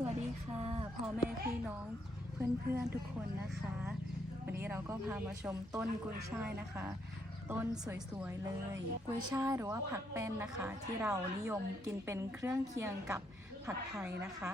สวัสดีค่ะพ่อแม่พี่น้องเพื่อนๆทุกคนนะคะ วันนี้เราก็พามาชมต้นกุยช่ายนะคะ ต้นสวยๆเลยกุยช่ายหรือว่าผักเป็นนะคะ ที่เรานิยมกินเป็นเครื่องเคียงกับผัดไทยนะคะ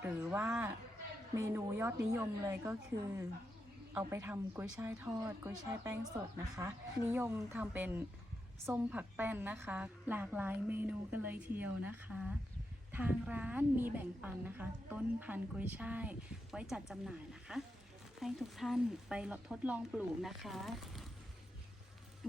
หรือว่าเมนูยอดนิยมเลยก็คือ เอาไปทำกุยช่ายทอดกุยช่ายแป้งสดนะคะ นิยมทำเป็นส้มผักแป้นนะคะ หลากหลายเมนูกันเลยทีเดียวนะคะ ทางร้านมีแบ่งปัน นะคะ ต้นพันธุ์กุยช่ายไว้จัดจำหน่ายนะคะ ให้ทุกท่านไปทดลองปลูกนะคะ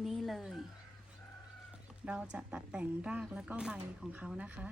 นี่เลย เราจะตัดแต่งรากแล้วก็ใบของเขานะคะ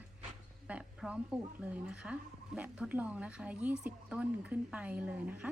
แบบพร้อมปลูกเลยนะคะ แบบทดลองนะคะ 20 ต้นขึ้นไปเลยนะคะ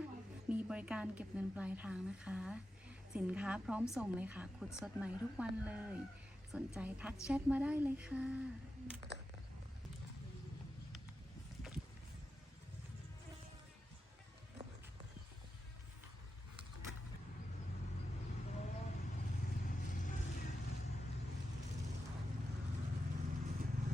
มีบริการเก็บเงินปลายทางนะคะ สินค้าพร้อมส่งเลยค่ะ ขุดสดใหม่ทุกวันเลย สนใจทักแชทมาได้เลยค่ะ